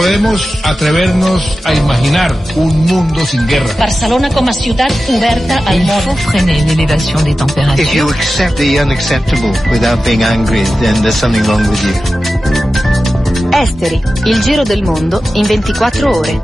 podemos atrevernos a imaginar un mundo sin guerra. Barcelona com a ciutat oberta al Il món. faut freiner l'élévation des If you températures. accept the unacceptable without being angry, then there's something wrong with you. Esteri, il giro del mondo in 24 ore.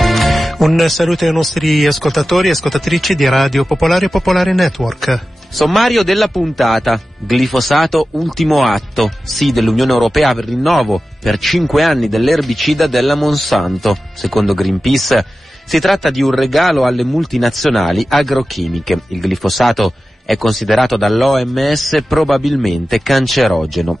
Un saluto ai nostri ascoltatori e ascoltatrici di Radio Popolare e Popolare Network. Sommario della puntata. Glifosato ultimo atto. Sì dell'Unione Europea per rinnovo per 5 anni dell'erbicida della Monsanto. Secondo Greenpeace si tratta di un regalo alle multinazionali agrochimiche. Il glifosato è considerato dall'OMS probabilmente cancerogeno,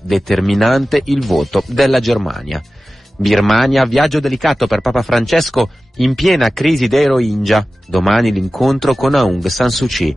determinante il voto della Germania. Birmania, viaggio delicato per Papa Francesco in piena crisi dei Rohingya. Domani l'incontro con Aung San Suu Kyi.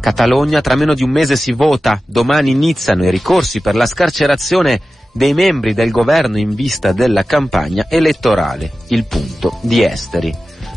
Catalogna, tra meno di un mese si vota, domani iniziano i ricorsi per la scarcerazione dei membri del governo in vista della campagna elettorale, il punto di esteri.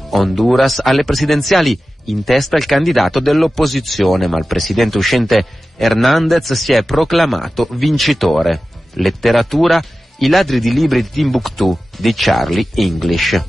Honduras alle presidenziali in testa il candidato dell'opposizione, ma il presidente uscente Hernandez si è proclamato vincitore. Letteratura, i ladri di libri di Timbuktu di Charlie English.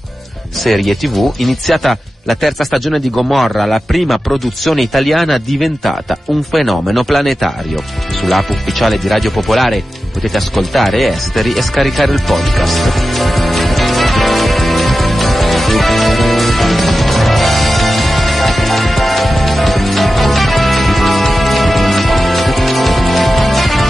Serie TV, iniziata la terza stagione di Gomorra, la prima produzione italiana diventata un fenomeno planetario. Sull'app ufficiale di Radio Popolare potete ascoltare Esteri e scaricare il podcast.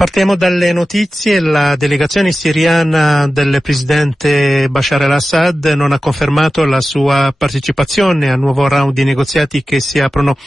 Partiamo dalle notizie. La delegazione siriana del presidente Bashar al-Assad non ha confermato la sua partecipazione al nuovo round di negoziati che si aprono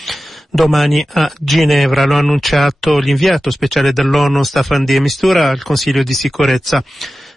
domani a Ginevra. Lo ha annunciato l'inviato speciale dell'ONU Staffan di Mistura al Consiglio di sicurezza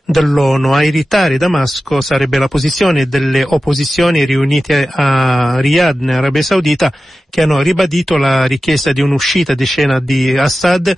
dell'ONU. A irritare Damasco sarebbe la posizione delle opposizioni riunite a Riyadh, in Arabia Saudita, che hanno ribadito la richiesta di un'uscita di scena di Assad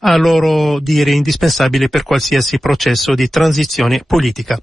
a loro dire indispensabile per qualsiasi processo di transizione politica.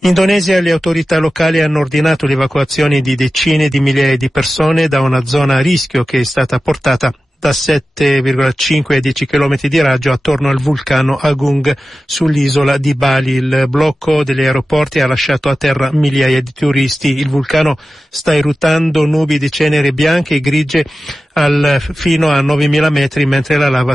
In Indonesia le autorità locali hanno ordinato l'evacuazione di decine di migliaia di persone da una zona a rischio che è stata portata da 7,5 a 10 km di raggio attorno al vulcano Agung sull'isola di Bali. Il blocco degli aeroporti ha lasciato a terra migliaia di turisti. Il vulcano sta eruttando nubi di cenere bianche e grigie al, fino a 9.000 metri mentre la lava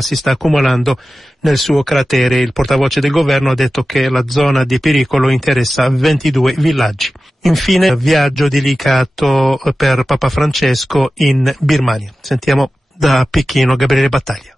si sta accumulando nel suo cratere. Il portavoce del governo ha detto che la zona di pericolo interessa 22 villaggi. Infine, viaggio delicato per Papa Francesco in Birmania. Sentiamo da Pechino Gabriele Battaglia.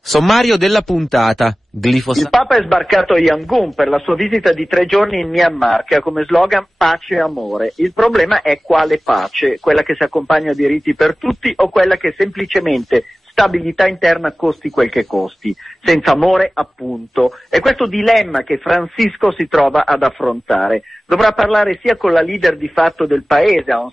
Sommario della puntata. Il Glifosato. Papa è sbarcato a Yangon per la sua visita di tre giorni in Myanmar che ha come slogan pace e amore. Il problema è quale pace, quella che si accompagna a diritti per tutti o quella che semplicemente stabilità interna costi quel che costi, senza amore appunto. È questo dilemma che Francisco si trova ad affrontare. Dovrà parlare sia con la leader di fatto del paese, Aung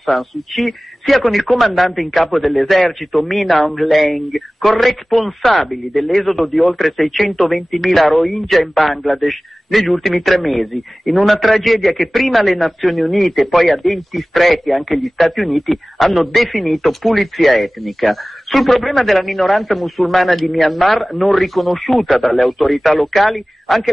San Suu Kyi, sia con il comandante in capo dell'esercito Min Aung Hlaing, con responsabili dell'esodo di oltre 620.000 Rohingya in Bangladesh negli ultimi tre mesi, in una tragedia che prima le Nazioni Unite poi a denti stretti anche gli Stati Uniti hanno definito pulizia etnica. Sul problema della minoranza musulmana di Myanmar, non riconosciuta dalle autorità locali, anche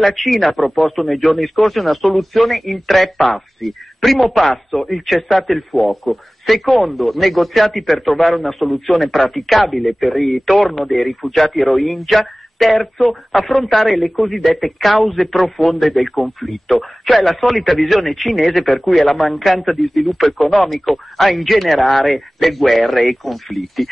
la Cina ha proposto nei giorni scorsi una soluzione in tre passi. Primo passo, il cessate il fuoco. Secondo, negoziati per trovare una soluzione praticabile per il ritorno dei rifugiati Rohingya. Terzo, affrontare le cosiddette cause profonde del conflitto, cioè la solita visione cinese per cui è la mancanza di sviluppo economico a ingenerare le guerre e i conflitti.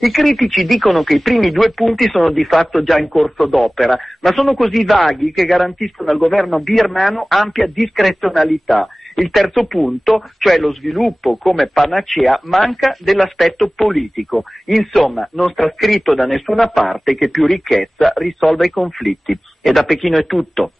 I critici dicono che i primi due punti sono di fatto già in corso d'opera, ma sono così vaghi che garantiscono al governo birmano ampia discrezionalità. Il terzo punto, cioè lo sviluppo come panacea, manca dell'aspetto politico. Insomma, non sta scritto da nessuna parte che più ricchezza risolva i conflitti. E da Pechino è tutto.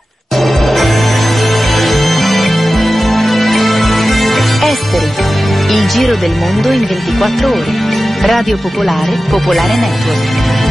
Esteri, il giro del mondo in 24 ore. Radio Popolare, Popolare Network.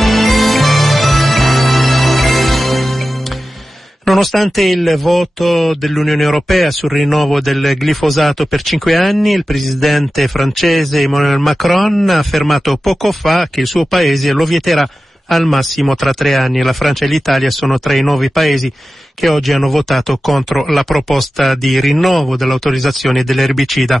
Nonostante il voto dell'Unione Europea sul rinnovo del glifosato per cinque anni, il presidente francese Emmanuel Macron ha affermato poco fa che il suo paese lo vieterà al massimo tra tre anni. La Francia e l'Italia sono tra i nuovi paesi che oggi hanno votato contro la proposta di rinnovo dell'autorizzazione dell'erbicida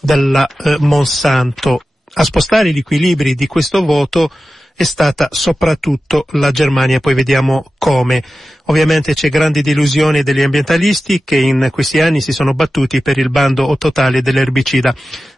della eh, Monsanto. A spostare gli equilibri di questo voto è stata soprattutto la Germania, poi vediamo come. Ovviamente c'è grande delusione degli ambientalisti che in questi anni si sono battuti per il bando totale dell'erbicida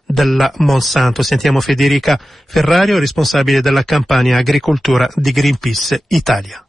della Monsanto. Sentiamo Federica Ferrario, responsabile della campagna agricoltura di Greenpeace Italia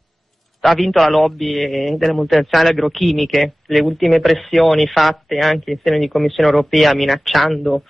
ha vinto la lobby delle multinazionali agrochimiche, le ultime pressioni fatte anche in seno di Commissione europea minacciando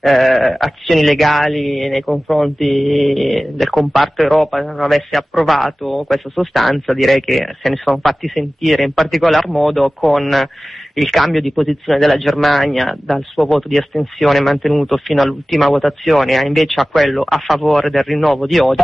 eh, azioni legali nei confronti del comparto Europa non avesse approvato questa sostanza, direi che se ne sono fatti sentire in particolar modo con il cambio di posizione della Germania dal suo voto di astensione mantenuto fino all'ultima votazione a invece a quello a favore del rinnovo di oggi,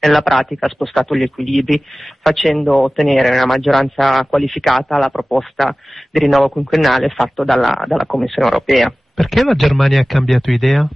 nella pratica ha spostato gli equilibri facendo ottenere una maggioranza qualificata alla proposta di rinnovo quinquennale fatto dalla, dalla Commissione europea. Perché la Germania ha cambiato idea?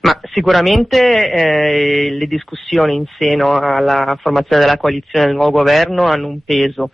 Ma sicuramente eh, le discussioni in seno alla formazione della coalizione del nuovo governo hanno un peso.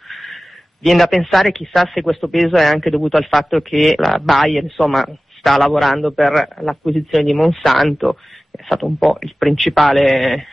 Viene da pensare chissà se questo peso è anche dovuto al fatto che la Bayer insomma, sta lavorando per l'acquisizione di Monsanto, è stato un po' il principale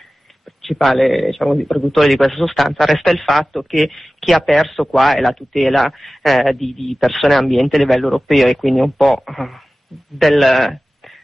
principale diciamo, produttore di questa sostanza, resta il fatto che chi ha perso qua è la tutela eh, di, di, persone e ambiente a livello europeo e quindi un po' eh, del,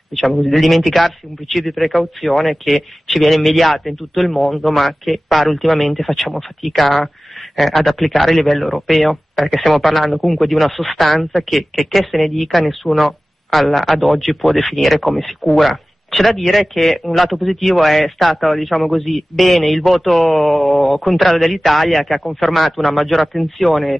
diciamo così, del dimenticarsi un principio di precauzione che ci viene immediato in tutto il mondo ma che pare ultimamente facciamo fatica eh, ad applicare a livello europeo, perché stiamo parlando comunque di una sostanza che, che, che se ne dica nessuno al, ad oggi può definire come sicura. C'è da dire che un lato positivo è stato, diciamo così, bene il voto contrario dell'Italia che ha confermato una maggiore attenzione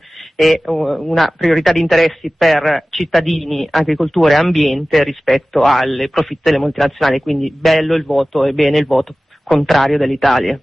e una priorità di interessi per cittadini, agricoltura e ambiente rispetto alle profitte delle multinazionali, quindi bello il voto e bene il voto contrario dell'Italia.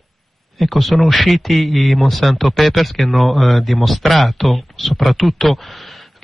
Ecco, sono usciti i Monsanto Papers che hanno eh, dimostrato soprattutto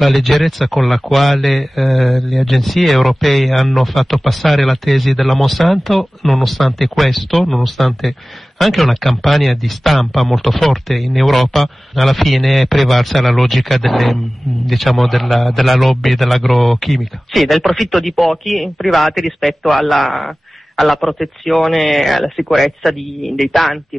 la leggerezza con la quale eh, le agenzie europee hanno fatto passare la tesi della Monsanto, nonostante questo, nonostante anche una campagna di stampa molto forte in Europa, alla fine è prevalsa la logica delle, diciamo, della, della lobby dell'agrochimica. Sì, del profitto di pochi privati rispetto alla, alla protezione e alla sicurezza di, dei tanti,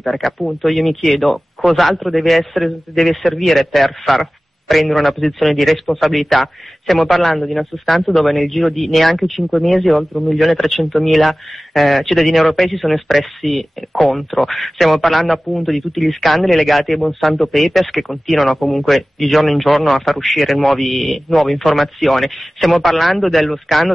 perché appunto io mi chiedo cos'altro deve, essere, deve servire per far prendere una posizione di responsabilità. Stiamo parlando di una sostanza dove nel giro di neanche 5 mesi oltre 1.300.000 eh, cittadini europei si sono espressi eh, contro. Stiamo parlando appunto di tutti gli scandali legati ai Monsanto Papers che continuano comunque di giorno in giorno a far uscire nuovi, nuove informazioni. Stiamo parlando dello scandalo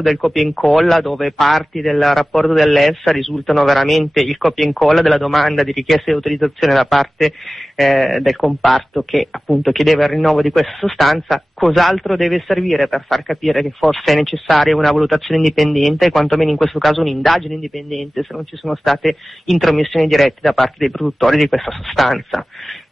del copia e incolla dove parti del rapporto dell'EFSA risultano veramente il copia e incolla della domanda di richiesta di autorizzazione da parte eh, del comparto che appunto chiedeva il rinnovo di questa sostanza, cos'altro deve servire per far capire che forse è necessaria una valutazione indipendente quantomeno in questo caso un'indagine indipendente se non ci sono state intromissioni dirette da parte dei produttori di questa sostanza.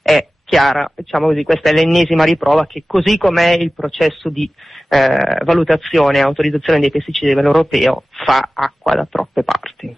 È chiara, diciamo così, questa è l'ennesima riprova che così com'è il processo di eh, valutazione e autorizzazione dei pesticidi a livello europeo fa acqua da troppe parti.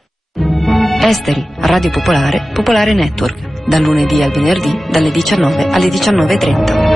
Esteri, Radio Popolare, Popolare Network, dal lunedì al venerdì dalle 19 alle 19.30.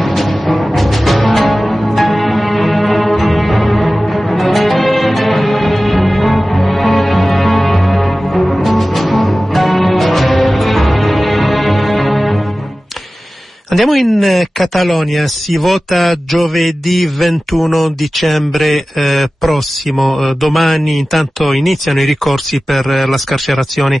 Andiamo in eh, Catalogna, si vota giovedì 21 dicembre eh, prossimo, eh, domani intanto iniziano i ricorsi per eh, la scarcerazione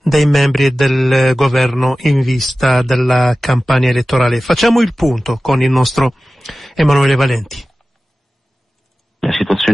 dei membri del governo in vista della campagna elettorale. Facciamo il punto con il nostro Emanuele Valenti.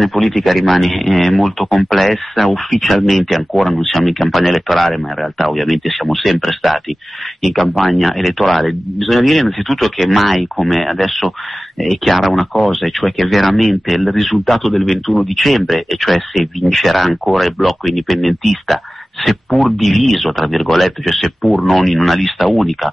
Situazione politica rimane eh, molto complessa, ufficialmente ancora non siamo in campagna elettorale, ma in realtà ovviamente siamo sempre stati in campagna elettorale. Bisogna dire innanzitutto che mai come adesso è chiara una cosa, e cioè che veramente il risultato del 21 dicembre, e cioè se vincerà ancora il blocco indipendentista, seppur diviso, tra virgolette, cioè seppur non in una lista unica,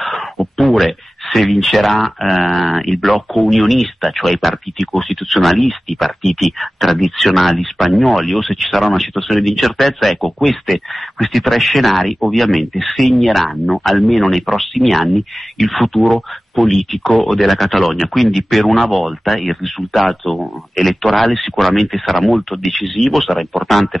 oppure se vincerà eh, il blocco unionista, cioè i partiti costituzionalisti, i partiti tradizionali spagnoli, o se ci sarà una situazione di incertezza, ecco, queste, questi tre scenari ovviamente segneranno, almeno nei prossimi anni, il futuro politico della Catalogna. Quindi per una volta il risultato elettorale sicuramente sarà molto decisivo, sarà importante e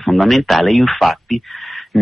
fondamentale, infatti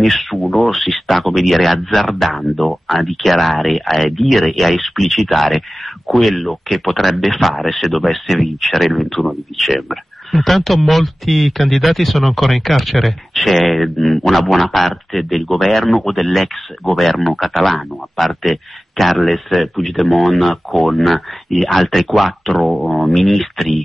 nessuno si sta, come dire, azzardando a dichiarare, a dire e a esplicitare quello che potrebbe fare se dovesse vincere il 21 di dicembre. Intanto molti candidati sono ancora in carcere. C'è una buona parte del governo o dell'ex governo catalano, a parte Carles Puigdemont con eh, altri quattro uh, ministri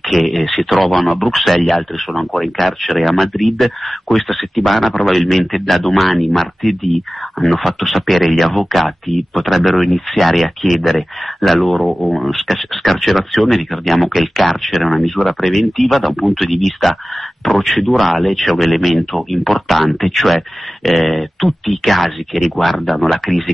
che eh, si trovano a Bruxelles, gli altri sono ancora in carcere a Madrid. Questa settimana, probabilmente da domani, martedì, hanno fatto sapere gli avvocati, potrebbero iniziare a chiedere la loro uh, scarcerazione. Ricordiamo che il carcere è una misura preventiva, da un punto di vista procedurale c'è un elemento importante, cioè eh, tutti i casi che riguardano la crisi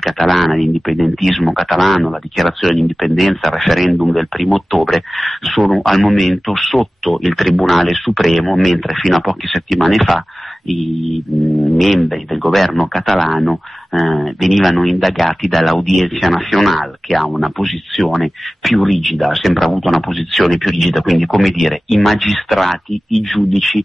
catalana, l'indipendentismo catalano, la dichiarazione di indipendenza, il referendum del primo ottobre, sono al momento sotto il Tribunale Supremo, mentre fino a poche settimane fa i membri del governo catalano eh, venivano indagati dall'Audiencia Nazionale che ha una posizione più rigida, ha sempre avuto una posizione più rigida, quindi come dire i magistrati, i giudici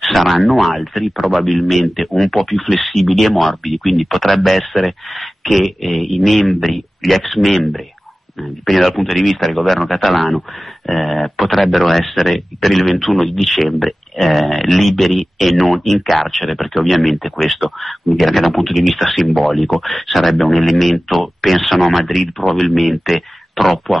saranno altri, probabilmente un po' più flessibili e morbidi, quindi potrebbe essere che eh, i membri, gli ex membri dipende dal punto di vista del governo catalano, eh, potrebbero essere per il 21 di dicembre eh, liberi e non in carcere, perché ovviamente questo, anche da un punto di vista simbolico, sarebbe un elemento, pensano a Madrid, probabilmente troppo a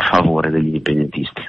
favore degli indipendentisti.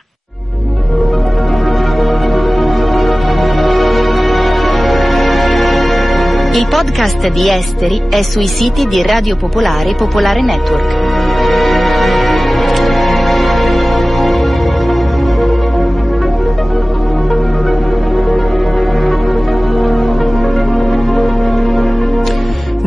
Il podcast di Esteri è sui siti di Radio Popolare e Popolare Network.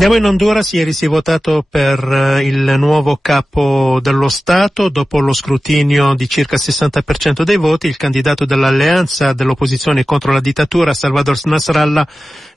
Andiamo in Honduras, ieri si è votato per eh, il nuovo capo dello Stato, dopo lo scrutinio di circa il 60% dei voti, il candidato dell'alleanza dell'opposizione contro la dittatura, Salvador Nasrallah,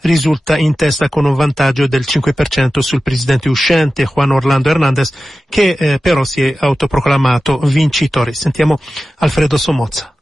risulta in testa con un vantaggio del 5% sul presidente uscente, Juan Orlando Hernandez, che eh, però si è autoproclamato vincitore. Sentiamo Alfredo Somozza.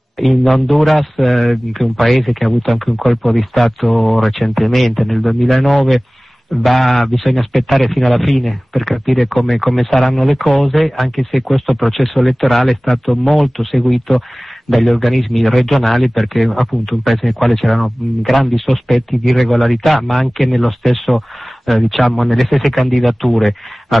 In Honduras, eh, che è un paese che ha avuto anche un colpo di Stato recentemente, nel 2009, va, bisogna aspettare fino alla fine per capire come, come, saranno le cose, anche se questo processo elettorale è stato molto seguito dagli organismi regionali perché appunto un paese nel quale c'erano grandi sospetti di irregolarità, ma anche stesso, eh, diciamo, nelle stesse candidature a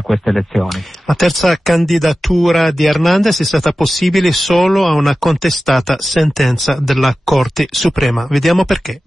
queste elezioni. La terza candidatura di Hernandez è stata possibile solo a una contestata sentenza della Corte Suprema. Vediamo perché.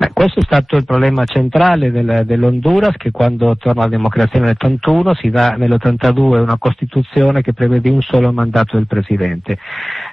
Beh, questo è stato il problema centrale del, dell'Honduras che quando torna alla democrazia nell'81 si dà nell'82 una costituzione che prevede un solo mandato del Presidente.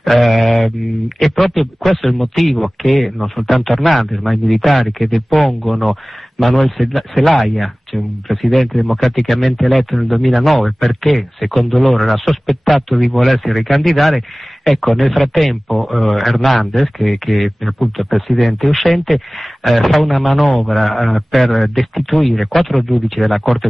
Eh, e proprio questo è il motivo che non soltanto Hernandez ma i militari che depongono Manuel Zelaya, cioè un presidente democraticamente eletto nel 2009 perché secondo loro era sospettato di volersi ricandidare, ecco nel frattempo eh, Hernandez, che, che appunto è presidente uscente, eh, fa una manovra eh, per destituire quattro giudici della Corte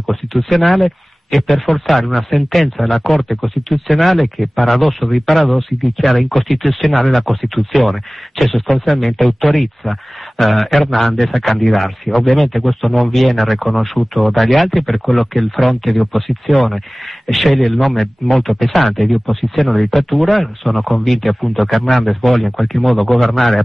Costituzionale e per forzare una sentenza della Corte Costituzionale che, paradosso dei paradossi, dichiara incostituzionale la Costituzione, cioè sostanzialmente autorizza eh, Hernandez a candidarsi. Ovviamente questo non viene riconosciuto dagli altri per quello che il fronte di opposizione sceglie il nome molto pesante di opposizione alla dittatura, sono convinti appunto che Hernandez voglia in qualche modo governare a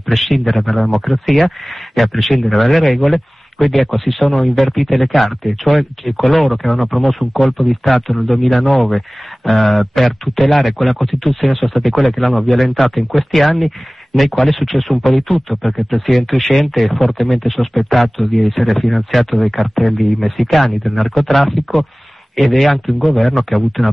prescindere dalla democrazia e a prescindere dalle regole quindi ecco, si sono invertite le carte, cioè coloro che avevano promosso un colpo di Stato nel 2009 eh, per tutelare quella Costituzione sono state quelle che l'hanno violentata in questi anni nei quali è successo un po' di tutto, perché il presidente uscente è fortemente sospettato di essere finanziato dai cartelli messicani del narcotraffico ed è anche un governo che ha avuto una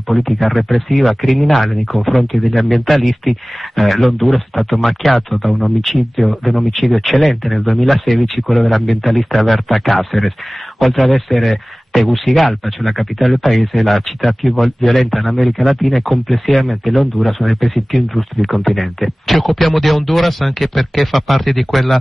politica repressiva criminale nei confronti degli ambientalisti. Eh, L'Honduras è stato macchiato da un omicidio, da un omicidio eccellente nel 2016, quello dell'ambientalista Berta Cáceres. Oltre ad essere Tegucigalpa, cioè la capitale del paese, la città più violenta in America Latina e complessivamente l'Honduras uno dei paesi più ingiusti del continente. Ci occupiamo di Honduras anche perché fa parte di quella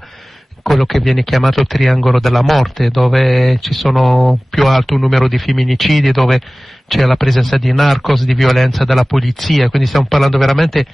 quello che viene chiamato il triangolo della morte, dove ci sono più alto un numero di femminicidi, dove c'è la presenza di narcos, di violenza della polizia, quindi stiamo parlando veramente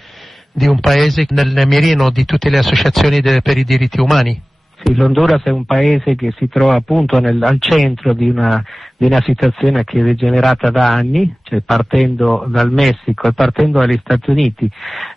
di un paese nel mirino di tutte le associazioni de, per i diritti umani. Sì, l'Honduras è un paese che si trova appunto nel, al centro di una, di una, situazione che è degenerata da anni, cioè partendo dal Messico e partendo dagli Stati Uniti,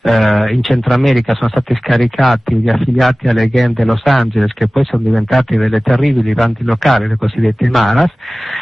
eh, in Centro America sono stati scaricati gli affiliati alle gang di Los Angeles che poi sono diventati delle terribili bandi locali, le cosiddette maras,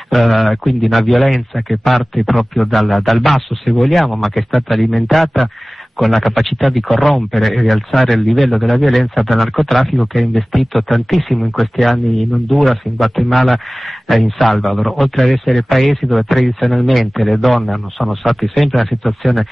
eh, quindi una violenza che parte proprio dal, dal basso se vogliamo, ma che è stata alimentata con la capacità di corrompere e rialzare il livello della violenza dal narcotraffico che ha investito tantissimo in questi anni in Honduras, in Guatemala e in Salvador, oltre ad essere paesi dove tradizionalmente le donne non sono state sempre in una situazione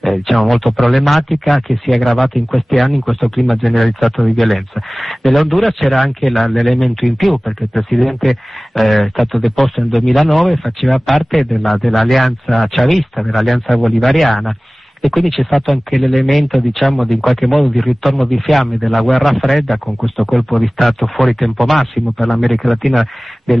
eh, diciamo molto problematica che si è aggravata in questi anni in questo clima generalizzato di violenza. Nell'Honduras c'era anche la, l'elemento in più perché il Presidente eh, è stato deposto nel 2009 e faceva parte della, dell'alleanza chavista, dell'alleanza bolivariana e quindi c'è stato anche l'elemento diciamo di, in qualche modo di ritorno di fiamme della guerra fredda con questo colpo di Stato fuori tempo massimo per l'America Latina del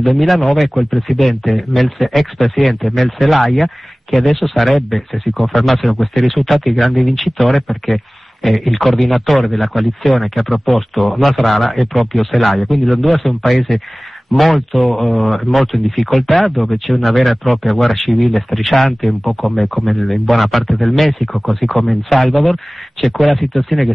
2009 e quel presidente, ex presidente Mel Zelaya che adesso sarebbe, se si confermassero questi risultati, il grande vincitore perché eh, il coordinatore della coalizione che ha proposto Nasrara è proprio Zelaya. Quindi l'Honduras è un paese molto, eh, molto, in difficoltà, dove c'è una vera e propria guerra civile strisciante, un po' come, come, in buona parte del Messico, così come in Salvador, c'è quella situazione che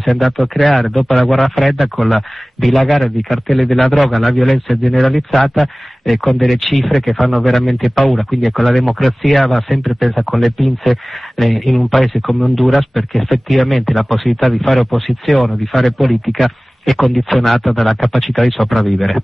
si è andato a creare dopo la guerra fredda con la dilagare di cartelli della droga, la violenza generalizzata eh, con delle cifre che fanno veramente paura, quindi ecco la democrazia va sempre presa con le pinze eh, in un paese come Honduras perché effettivamente la possibilità di fare opposizione, di fare politica è condizionata dalla capacità di sopravvivere.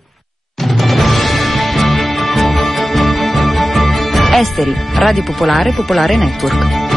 Esteri, Radio Popolare, Popolare Network.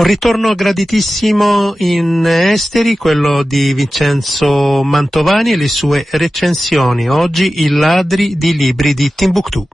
Un ritorno graditissimo in esteri, quello di Vincenzo Mantovani e le sue recensioni. Oggi i ladri di libri di Timbuktu.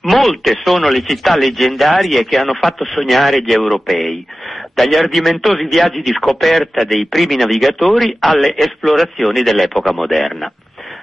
Molte sono le città leggendarie che hanno fatto sognare gli europei, dagli ardimentosi viaggi di scoperta dei primi navigatori alle esplorazioni dell'epoca moderna.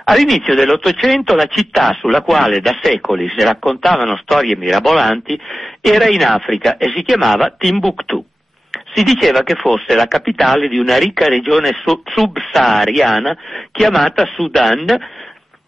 All'inizio dell'Ottocento la città sulla quale da secoli si raccontavano storie mirabolanti era in Africa e si chiamava Timbuktu. Si diceva che fosse la capitale di una ricca regione subsahariana chiamata Sudan,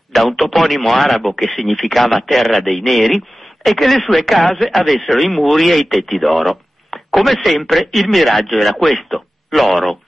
da un toponimo arabo che significava terra dei neri, e che le sue case avessero i muri e i tetti d'oro. Come sempre il miraggio era questo, l'oro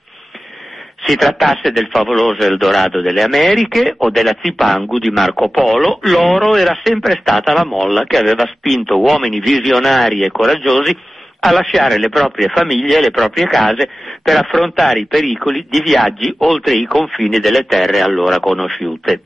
si trattasse del favoloso Eldorado delle Americhe o della Zipangu di Marco Polo, l'oro era sempre stata la molla che aveva spinto uomini visionari e coraggiosi a lasciare le proprie famiglie e le proprie case per affrontare i pericoli di viaggi oltre i confini delle terre allora conosciute.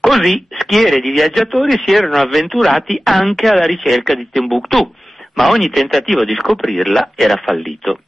Così schiere di viaggiatori si erano avventurati anche alla ricerca di Timbuktu, ma ogni tentativo di scoprirla era fallito.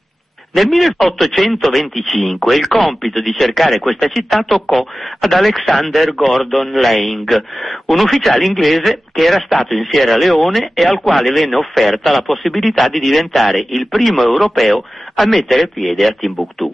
Nel 1825 il compito di cercare questa città toccò ad Alexander Gordon Lang, un ufficiale inglese che era stato in Sierra Leone e al quale venne offerta la possibilità di diventare il primo europeo a mettere piede a Timbuktu.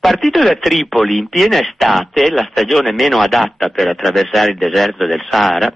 Partito da Tripoli in piena estate, la stagione meno adatta per attraversare il deserto del Sahara,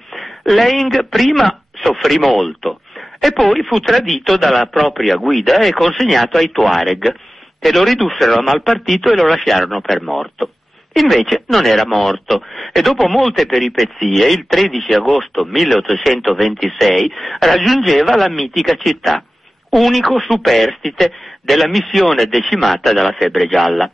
Lang prima soffrì molto e poi fu tradito dalla propria guida e consegnato ai Tuareg, che lo ridussero a malpartito e lo lasciarono per morto. Invece non era morto e dopo molte peripezie il 13 agosto 1826 raggiungeva la mitica città, unico superstite della missione decimata dalla febbre gialla.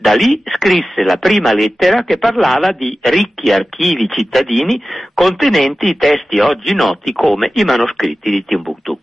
Da lì scrisse la prima lettera che parlava di ricchi archivi cittadini contenenti i testi oggi noti come i manoscritti di Timbuktu.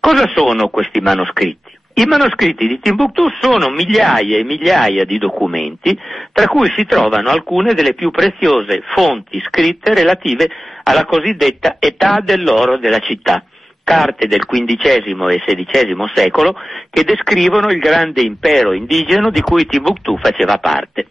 Cosa sono questi manoscritti? I manoscritti di Timbuktu sono migliaia e migliaia di documenti, tra cui si trovano alcune delle più preziose fonti scritte relative alla cosiddetta età dell'oro della città, carte del XV e XVI secolo che descrivono il grande impero indigeno di cui Timbuktu faceva parte.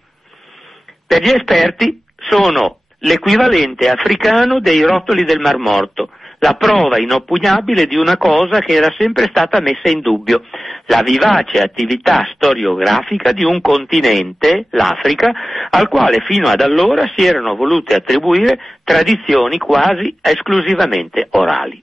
Per gli esperti sono l'equivalente africano dei rotoli del Mar Morto, la prova inoppugnabile di una cosa che era sempre stata messa in dubbio, la vivace attività storiografica di un continente, l'Africa, al quale fino ad allora si erano volute attribuire tradizioni quasi esclusivamente orali.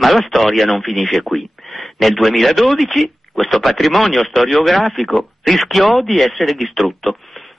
Ma la storia non finisce qui. Nel 2012 questo patrimonio storiografico rischiò di essere distrutto.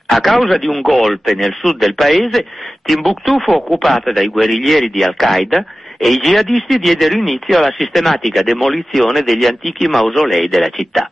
A causa di un golpe nel sud del paese, Timbuktu fu occupata dai guerriglieri di Al-Qaeda e i jihadisti diedero inizio alla sistematica demolizione degli antichi mausolei della città.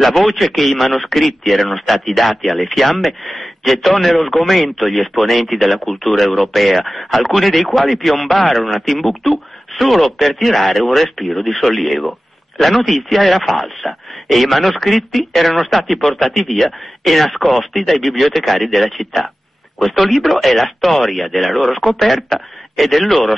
La voce che i manoscritti erano stati dati alle fiamme gettò nello sgomento gli esponenti della cultura europea, alcuni dei quali piombarono a Timbuktu solo per tirare un respiro di sollievo. La notizia era falsa e i manoscritti erano stati portati via e nascosti dai bibliotecari della città. Questo libro è la storia della loro scoperta e del loro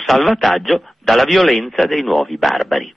salvataggio dalla violenza dei nuovi barbari.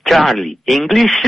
Charlie English,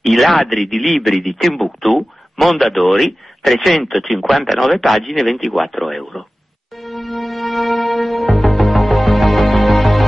I ladri di libri di Timbuktu, Mondadori, 359 pagine, 24 euro.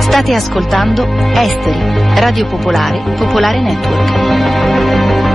State ascoltando Esteri, Radio Popolare, Popolare Network.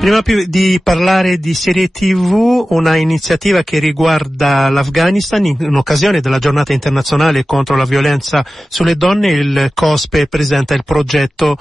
Prima di parlare di serie TV, una iniziativa che riguarda l'Afghanistan in occasione della giornata internazionale contro la violenza sulle donne, il COSPE presenta il progetto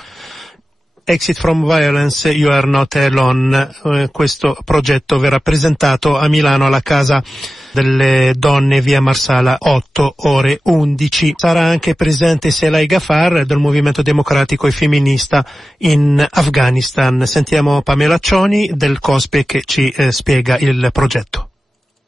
Exit from Violence, You Are Not Alone. Eh, questo progetto verrà presentato a Milano alla Casa delle Donne via Marsala 8 ore 11. Sarà anche presente Selai Gafar del Movimento Democratico e Femminista in Afghanistan. Sentiamo Pamela Cioni del COSPE che ci eh, spiega il progetto.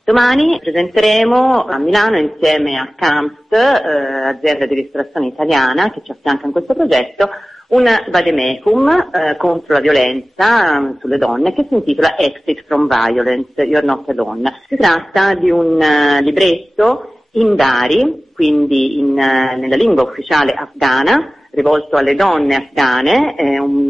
Domani presenteremo a Milano insieme a CAMPS, eh, azienda di ristorazione italiana che ci affianca in questo progetto, un vademecum eh, contro la violenza um, sulle donne che si intitola Exit from Violence, You're Not Alone. Si tratta di un uh, libretto in dari, quindi in, uh, nella lingua ufficiale afghana, rivolto alle donne afghane, è un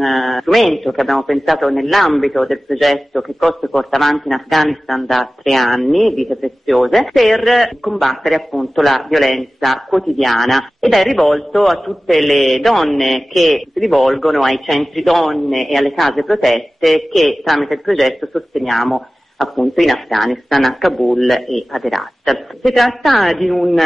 uh, strumento che abbiamo pensato nell'ambito del progetto che COSPE porta avanti in Afghanistan da tre anni, Vite Preziose, per combattere appunto la violenza quotidiana. Ed è rivolto a tutte le donne che si rivolgono ai centri donne e alle case protette che tramite il progetto sosteniamo appunto in Afghanistan, a Kabul e ad Herat. Si tratta di un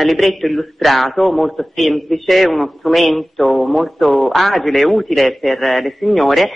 libretto illustrato molto semplice, uno strumento molto agile e utile per le signore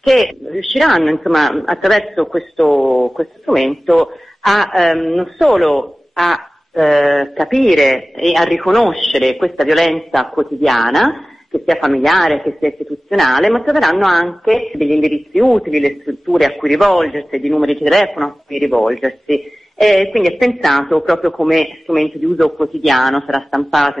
che riusciranno insomma, attraverso questo, questo strumento a ehm, non solo a eh, capire e a riconoscere questa violenza quotidiana, che sia familiare, che sia istituzionale, ma troveranno anche degli indirizzi utili, le strutture a cui rivolgersi, di numeri di telefono a cui rivolgersi. Eh, quindi è pensato proprio come strumento di uso quotidiano, sarà stampato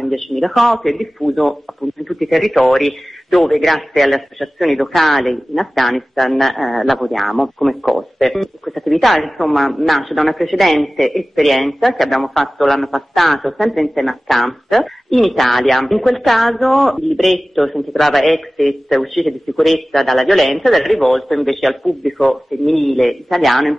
in 10.000 copie e diffuso appunto in tutti i territori dove grazie alle associazioni locali in Afghanistan eh, lavoriamo come coste. Questa attività insomma nasce da una precedente esperienza che abbiamo fatto l'anno passato sempre insieme a CAMPS in Italia. In quel caso il libretto si intitolava Exit, uscite di sicurezza dalla violenza ed era rivolto invece al pubblico femminile italiano, in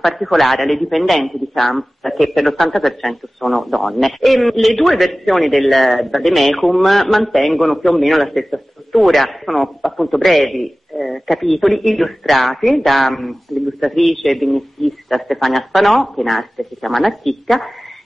particolare alle dipendenti di CAMPS che per l'80% sono donne. E, mm, le due versioni del Vademecum mantengono più o meno la stessa struttura, sono appunto brevi eh, capitoli illustrati dall'illustratrice mm, e vignettista Stefania Spanò, che in arte si chiama Natticca,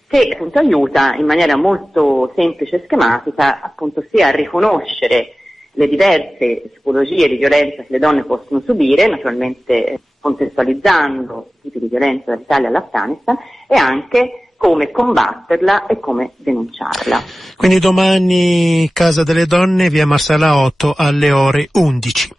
che appunto aiuta in maniera molto semplice e schematica appunto sia a riconoscere le diverse tipologie di violenza che le donne possono subire, naturalmente contestualizzando i tipi di violenza dall'Italia all'Afghanistan e anche come combatterla e come denunciarla. Quindi domani Casa delle Donne, via Marsala 8 alle ore 11.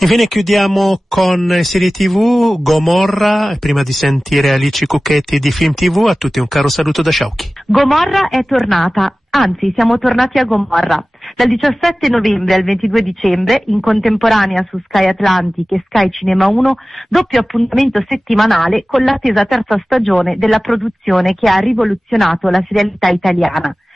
Infine chiudiamo con serie TV Gomorra, prima di sentire Alici Cucchetti di Film TV, a tutti un caro saluto da Sciauchi. Gomorra è tornata, anzi siamo tornati a Gomorra. Dal 17 novembre al 22 dicembre, in contemporanea su Sky Atlantic e Sky Cinema 1, doppio appuntamento settimanale con l'attesa terza stagione della produzione che ha rivoluzionato la serialità italiana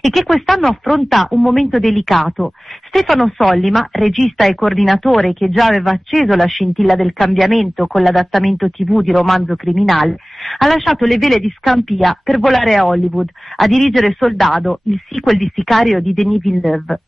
e che quest'anno affronta un momento delicato. Stefano Sollima, regista e coordinatore che già aveva acceso la scintilla del cambiamento con l'adattamento tv di romanzo criminale, ha lasciato le vele di Scampia per volare a Hollywood a dirigere Soldado, il sequel di Sicario di Denis Villeneuve.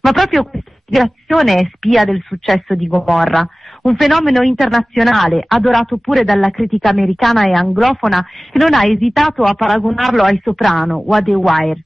Ma proprio questa migrazione è spia del successo di Gomorra, un fenomeno internazionale, adorato pure dalla critica americana e anglofona, che non ha esitato a paragonarlo ai Soprano o a The Wire.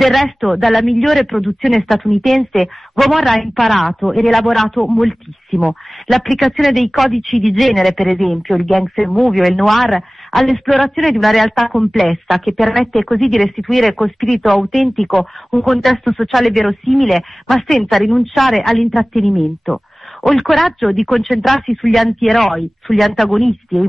Del resto, dalla migliore produzione statunitense, Gomorra ha imparato e rielaborato moltissimo. L'applicazione dei codici di genere, per esempio, il gangster movie o il noir, all'esplorazione di una realtà complessa che permette così di restituire con spirito autentico un contesto sociale verosimile, ma senza rinunciare all'intrattenimento o il coraggio di concentrarsi sugli antieroi, sugli antagonisti o i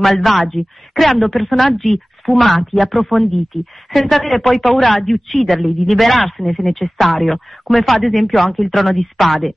malvagi, creando personaggi sfumati, approfonditi, senza avere poi paura di ucciderli, di liberarsene se necessario, come fa ad esempio anche il Trono di Spade.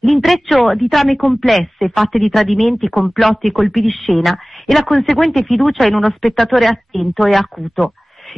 L'intreccio di trame complesse, fatte di tradimenti, complotti e colpi di scena, e la conseguente fiducia in uno spettatore attento e acuto.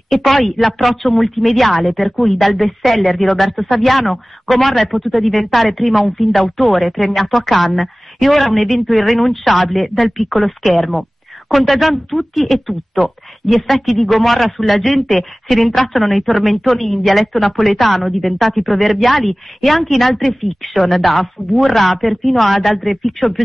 E poi l'approccio multimediale, per cui dal bestseller di Roberto Saviano, Gomorra è potuto diventare prima un film d'autore premiato a Cannes e ora un evento irrinunciabile dal piccolo schermo contagiando tutti e tutto. Gli effetti di Gomorra sulla gente si rintracciano nei tormentoni in dialetto napoletano diventati proverbiali e anche in altre fiction, da Suburra perfino ad altre fiction più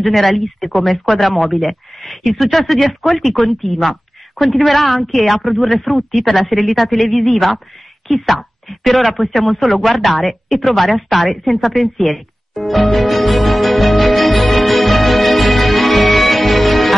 generaliste come Squadra Mobile. Il successo di ascolti continua. Continuerà anche a produrre frutti per la serialità televisiva? Chissà. Per ora possiamo solo guardare e provare a stare senza pensieri.